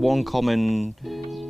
one common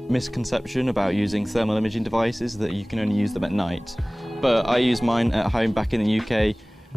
misconception about using thermal imaging devices that you can only use them at night. But I use mine at home back in the UK.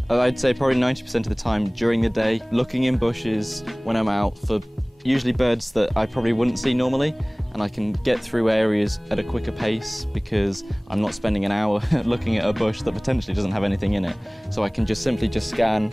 uh, I'd say probably 90% of the time during the day, looking in bushes when I'm out for usually birds that I probably wouldn't see normally. And I can get through areas at a quicker pace because I'm not spending an hour looking at a bush that potentially doesn't have anything in it. So I can just simply just scan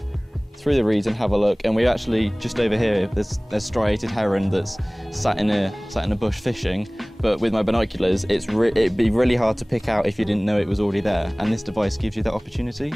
through the reeds and have a look. And we actually just over here, there's a striated heron that's sat in a sat in a bush fishing. But with my binoculars, it's it'd be really hard to pick out if you didn't know it was already there. And this device gives you that opportunity.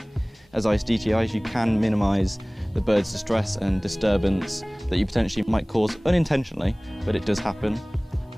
ZEISS DTIs, you can minimise the bird's distress and disturbance that you potentially might cause unintentionally, but it does happen.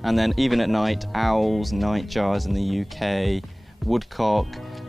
And then even at night, owls, nightjars in the UK, woodcock.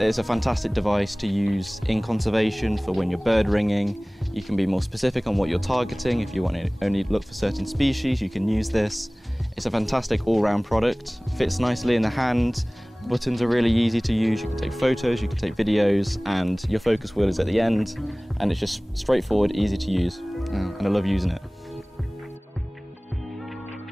It's a fantastic device to use in conservation for when you're bird ringing. You can be more specific on what you're targeting. If you want to only look for certain species, you can use this. It's a fantastic all-round product. Fits nicely in the hand. Buttons are really easy to use. You can take photos, you can take videos, and your focus wheel is at the end. And it's just straightforward, easy to use. And I love using it.